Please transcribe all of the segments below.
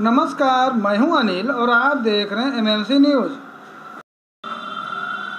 नमस्कार, मैं हूँ अनिल और आप देख रहे हैं एमएनसी न्यूज़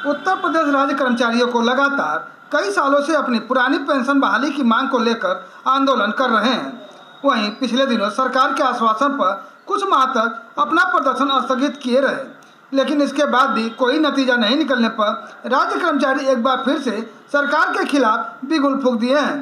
उत्तर प्रदेश राज्य कर्मचारियों को लगातार कई सालों से अपनी पुरानी पेंशन बहाली की मांग को लेकर आंदोलन कर रहे हैं। वहीं पिछले दिनों सरकार के आश्वासन पर कुछ माह तक अपना प्रदर्शन स्थगित किए रहे, लेकिन इसके बाद भी कोई नतीजा नहीं निकलने पर राज्य कर्मचारी एक बार फिर से सरकार के खिलाफ बिगुल फूक दिए हैं।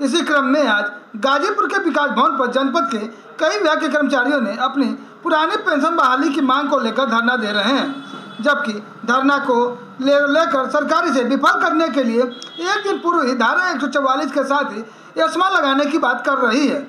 इसी क्रम में आज गाजीपुर के विकास भवन पर जनपद के कई विभाग के कर्मचारियों ने अपनी पुरानी पेंशन बहाली की मांग को लेकर धरना दे रहे हैं, जबकि धरना को ले, लेकर सरकार इसे विफल करने के लिए एक दिन पूर्व ही धारा एक सौ चौवालीस के साथ ही एस्मा लगाने की बात कर रही है।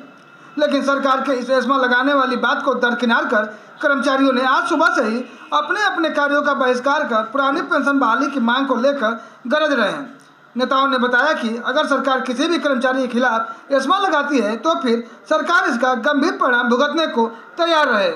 लेकिन सरकार के इस एस्मा लगाने वाली बात को दरकिनार कर कर्मचारियों ने आज सुबह से ही अपने अपने कार्यों का बहिष्कार कर पुरानी पेंशन बहाली की मांग को लेकर गरज रहे हैं। नेताओं ने बताया कि अगर सरकार किसी भी कर्मचारी के खिलाफ एस्मा लगाती है तो फिर सरकार इसका गंभीर परिणाम भुगतने को तैयार रहे।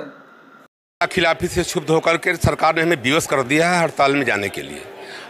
खिलाफी से क्षुब्ध होकर के सरकार ने हमें विवश कर दिया है हड़ताल में जाने के लिए।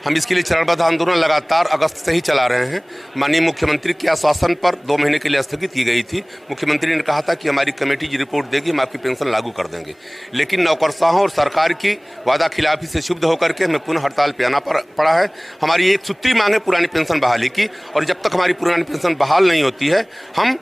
हम इसके लिए चरणबद्ध आंदोलन लगातार अगस्त से ही चला रहे हैं। माननीय मुख्यमंत्री के आश्वासन पर दो महीने के लिए स्थगित की गई थी। मुख्यमंत्री ने कहा था कि हमारी कमेटी जी रिपोर्ट देगी, हम आपकी पेंशन लागू कर देंगे। लेकिन नौकरशाहों और सरकार की वादा खिलाफी से शुद्ध होकर के हमें पुनः हड़ताल पे आना पड़ा है। हमारी एक सूत्री मांग है पुरानी पेंशन बहाली की, और जब तक हमारी पुरानी पेंशन बहाल नहीं होती है, हम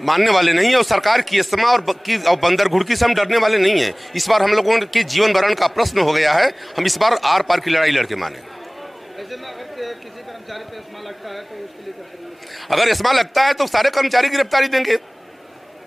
मानने वाले नहीं है और सरकार की इस्तेमाल और की और बंदर घुड़की से हम डरने वाले नहीं हैं। इस बार हम लोगों के जीवन भरण का प्रश्न हो गया है। हम इस बार आर पार की लड़ाई लड़के माने अगर इसमा लगता है तो सारे कर्मचारी गिरफ्तारी देंगे।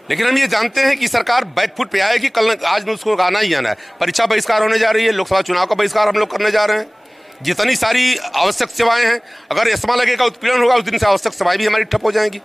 लेकिन हम ये जानते हैं कि सरकार बैकफुट पे आएगी कल आज उसको आना ही आना है। परीक्षा बहिष्कार होने जा रही है लोकसभा चुनाव का बहिष्कार हम लोग करने जा रहे हैं। जितनी सारी आवश्यक सेवाएँ हैं अगर इसमा लगेगा उत्पीड़न होगा उस दिन से आवश्यक सेवाएँ भी हमारी ठप हो जाएँगी।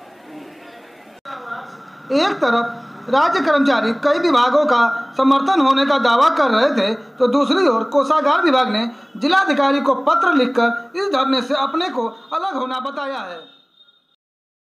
एक तरफ़ राज्य कर्मचारी कई विभागों का समर्थन होने का दावा कर रहे थे तो दूसरी ओर कोषागार विभाग ने जिलाधिकारी को पत्र लिखकर इस धरने से अपने को अलग होना बताया है।